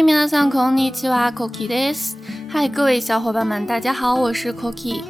嗨，皆さんこんにちは、コキです。嗨，各位小伙伴们，大家好，我是 Cookie。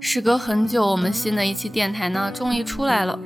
时隔很久，我们新的一期电台呢，终于出来了。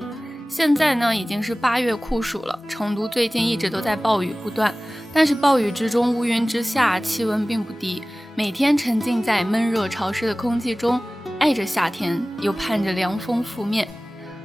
现在呢，已经是八月酷暑了，成都最近一直都在暴雨不断，但是暴雨之中，乌云之下，气温并不低，每天沉浸在闷热潮湿的空气中，爱着夏天，又盼着凉风拂面。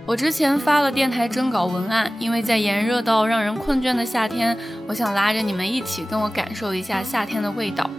我之前发了电台征稿文案，因为在炎热到让人困倦的夏天，我想拉着你们一起跟我感受一下夏天的味道。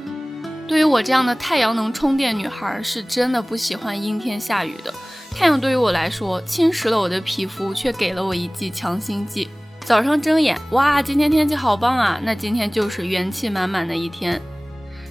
对于我这样的太阳能充电女孩，是真的不喜欢阴天下雨的。太阳对于我来说，侵蚀了我的皮肤，却给了我一剂强心剂。早上睁眼，哇，今天天气好棒啊！那今天就是元气满满的一天。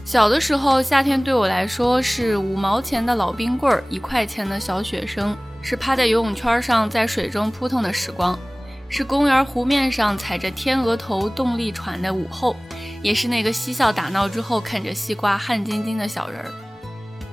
小的时候，夏天对我来说是五毛钱的老冰棍儿，一块钱的小雪生。是趴在游泳圈上在水中扑腾的时光，是公园湖面上踩着天鹅头动力船的午后，也是那个嬉笑打闹之后啃着西瓜汗津津的小人儿。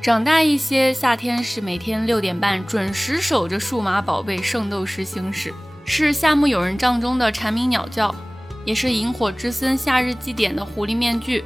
长大一些，夏天是每天六点半准时守着数码宝贝圣斗士星矢，是夏目友人帐中的蝉鸣鸟叫，也是萤火之森夏日祭典的狐狸面具，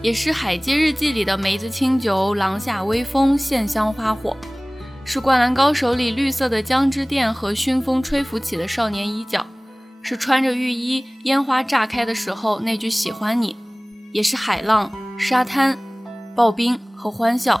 也是海街日记里的梅子清酒、廊下微风、线香花火。是《灌篮高手》里绿色的江之电和熏风吹拂起的少年衣角，是穿着浴衣烟花炸开的时候那句喜欢你，也是海浪、沙滩、刨冰和欢笑。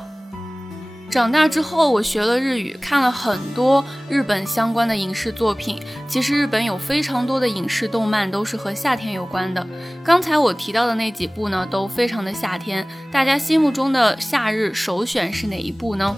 长大之后，我学了日语，看了很多日本相关的影视作品。其实日本有非常多的影视动漫都是和夏天有关的。刚才我提到的那几部呢，都非常的夏天。大家心目中的夏日首选是哪一部呢？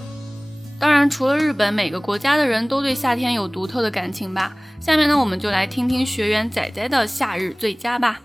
当然，除了日本，每个国家的人都对夏天有独特的感情吧。下面呢，我们就来听听学员仔仔的夏日最佳吧。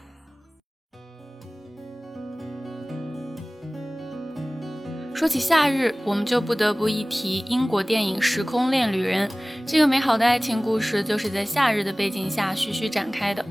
说起夏日，我们就不得不一提英国电影《时空恋旅人》。这个美好的爱情故事就是在夏日的背景下徐徐展开的。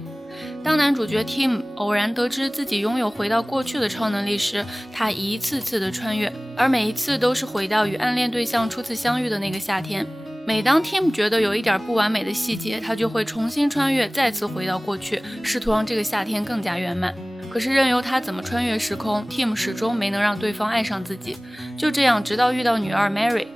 当男主角 Tim 偶然得知自己拥有回到过去的超能力时，他一次次的穿越，而每一次都是回到与暗恋对象初次相遇的那个夏天。每当 Tim 觉得有一点不完美的细节，他就会重新穿越，再次回到过去，试图让这个夏天更加圆满。可是任由他怎么穿越时空，Tim 始终没能让对方爱上自己。就这样，直到遇到女二 Mary，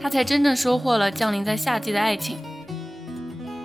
他才真正收获了降临在夏季的爱情。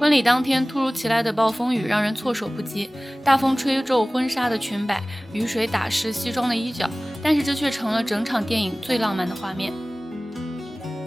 婚礼当天，突如其来的暴风雨让人措手不及，大风吹皱婚纱的裙摆，雨水打湿西装的衣角，但是这却成了整场电影最浪漫的画面。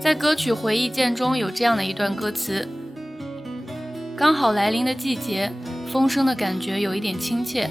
在歌曲《回忆见》中有这样的一段歌词：刚好来临的季节，风声的感觉有一点亲切，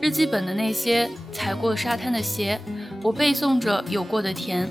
日记本的那些踩过沙滩的鞋，我背诵着有过的甜。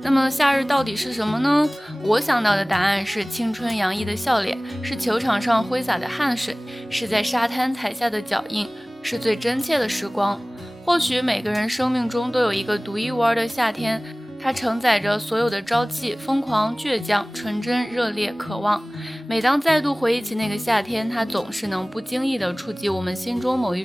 那么夏日到底是什么呢？我想到的答案是青春洋溢的笑脸，是球场上挥洒的汗水，是在沙滩踩下的脚印，是最真切的时光。或许每个人生命中都有一个独一无二的夏天，它承载着所有的朝气、疯狂、倔强、纯真、热烈、渴望。每当再度回忆起那个夏天，它总是能不经意地触及我们心中某一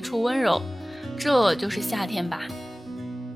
处温柔。这就是夏天吧。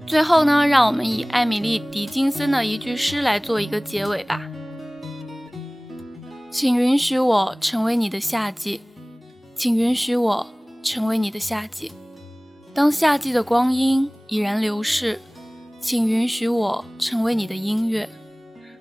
最后呢，让我们以艾米丽·狄金森的一句诗来做一个结尾吧。请允许我成为你的夏季，请允许我成为你的夏季。当夏季的光阴已然流逝，请允许我成为你的音乐。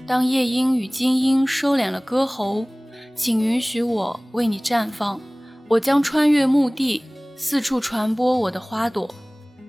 当夜莺与金莺收敛了歌喉，请允许我为你绽放。我将穿越墓地，四处传播我的花朵。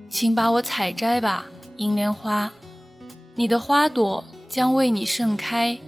请把我采摘吧，银莲花，你的花朵将为你盛开，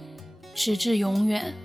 直至永远。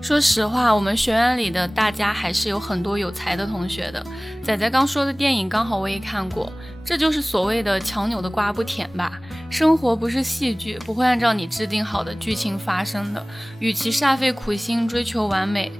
说实话，我们学院里的大家还是有很多有才的同学的。仔仔刚说的电影，刚好我也看过，这就是所谓的强扭的瓜不甜吧？生活不是戏剧，不会按照你制定好的剧情发生的。与其煞费苦心追求完美。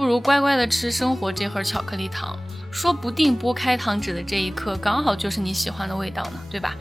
不如乖乖的吃生活这盒巧克力糖，说不定剥开糖纸的这一刻，刚好就是你喜欢的味道呢，对吧？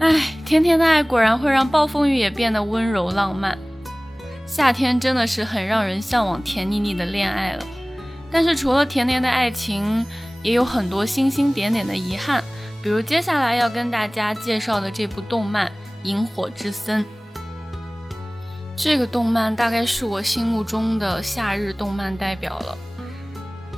哎，甜甜的爱果然会让暴风雨也变得温柔浪漫。夏天真的是很让人向往甜腻腻的恋爱了，但是除了甜甜的爱情，也有很多星星点点的遗憾，比如接下来要跟大家介绍的这部动漫《萤火之森》。这个动漫大概是我心目中的夏日动漫代表了。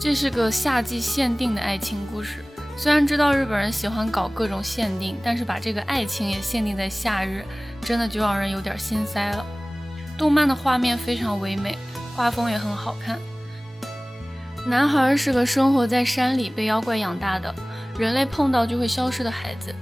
这是个夏季限定的爱情故事。虽然知道日本人喜欢搞各种限定，但是把这个爱情也限定在夏日，真的就让人有点心塞了。动漫的画面非常唯美，画风也很好看。男孩是个生活在山里被妖怪养大的，人类碰到就会消失的孩子。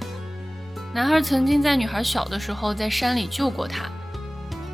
男孩曾经在女孩小的时候在山里救过她。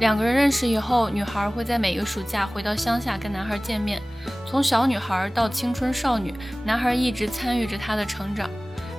两个人认识以后，女孩会在每个暑假回到乡下跟男孩见面。从小女孩到青春少女，男孩一直参与着她的成长。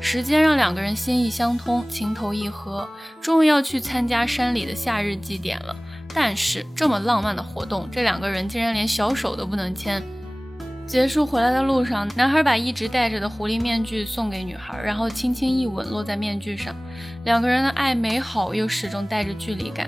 时间让两个人心意相通，情投意合，终于要去参加山里的夏日祭典了。但是这么浪漫的活动，这两个人竟然连小手都不能牵。结束回来的路上，男孩把一直戴着的狐狸面具送给女孩，然后轻轻一吻落在面具上。两个人的爱美好，又始终带着距离感。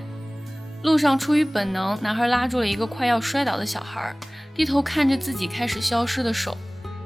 路上出于本能，男孩拉住了一个快要摔倒的小孩。低头看着自己开始消失的手，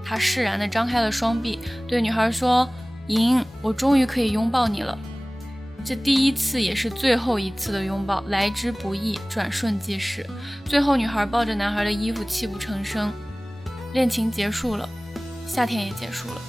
他释然地张开了双臂，对女孩说：“莹，我终于可以拥抱你了。这第一次也是最后一次的拥抱，来之不易，转瞬即逝。最后，女孩抱着男孩的衣服，泣不成声。恋情结束了，夏天也结束了。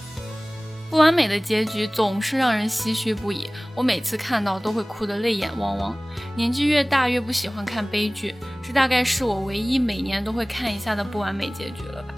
不完美的结局总是让人唏嘘不已，我每次看到都会哭得泪眼汪汪。年纪越大，越不喜欢看悲剧。”这大概是我唯一每年都会看一下的不完美结局了吧。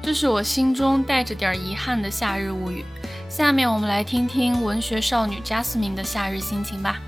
这是我心中带着点遗憾的夏日物语。下面我们来听听文学少女 Jasmine 的夏日心情吧。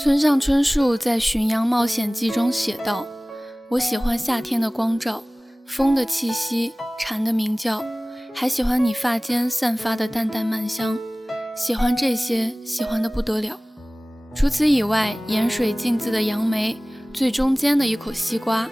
村上春树在《巡洋冒险记》中写道：“我喜欢夏天的光照，风的气息，蝉的鸣叫，还喜欢你发间散发的淡淡曼香。”喜欢这些，喜欢的不得了。除此以外，盐水浸渍的杨梅，最中间的一口西瓜，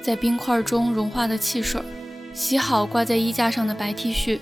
在冰块中融化的汽水，洗好挂在衣架上的白 T 恤，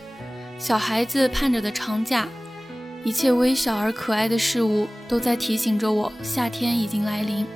小孩子盼着的长假，一切微小而可爱的事物，都在提醒着我，夏天已经来临。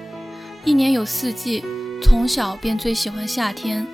一年有四季，从小便最喜欢夏天，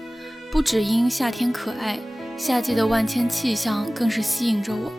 不只因夏天可爱，夏季的万千气象更是吸引着我。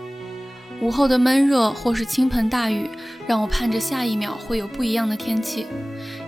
午后的闷热，或是倾盆大雨，让我盼着下一秒会有不一样的天气。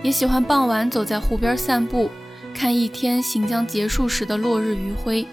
也喜欢傍晚走在湖边散步，看一天行将结束时的落日余晖。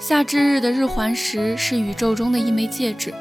夏至日的日环食是宇宙中的一枚戒指，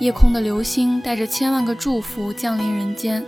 夜空的流星带着千万个祝福降临人间。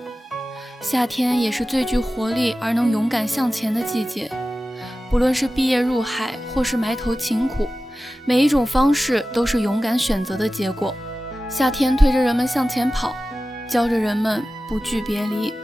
夏天也是最具活力而能勇敢向前的季节。不论是毕业入海，或是埋头勤苦，每一种方式都是勇敢选择的结果。夏天推着人们向前跑，教着人们不惧别离。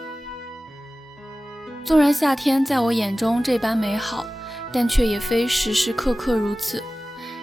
纵然夏天在我眼中这般美好，但却也非时时刻刻如此。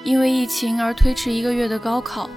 因为疫情而推迟一个月的高考，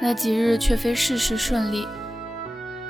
那几日却非事事顺利。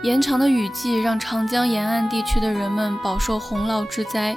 延长的雨季让长江沿岸地区的人们饱受洪涝之灾。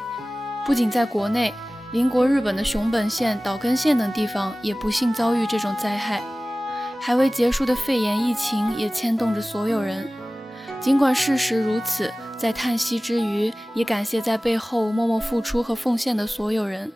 不仅在国内，邻国日本的熊本县、岛根县等地方也不幸遭遇这种灾害。还未结束的肺炎疫情也牵动着所有人。尽管事实如此，在叹息之余，也感谢在背后默默付出和奉献的所有人，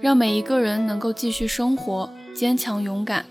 让每一个人能够继续生活，坚强勇敢。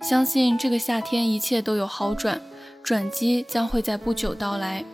相信这个夏天一切都有好转，转机将会在不久到来。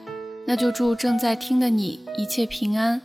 那就祝正在听的你一切平安，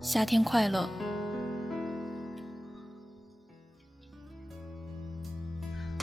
夏天快乐。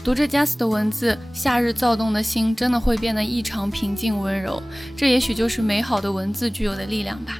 读着 Jas 的文字，夏日躁动的心真的会变得异常平静温柔。这也许就是美好的文字具有的力量吧。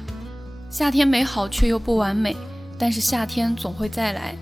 夏天美好却又不完美，但是夏天总会再来。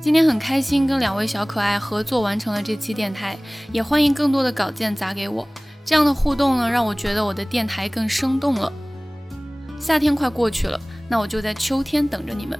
今天很开心跟两位小可爱合作完成了这期电台，也欢迎更多的稿件砸给我。这样的互动呢，让我觉得我的电台更生动了。夏天快过去了，那我就在秋天等着你们。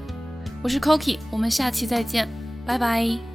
我是 Coki，我们下期再见，拜拜。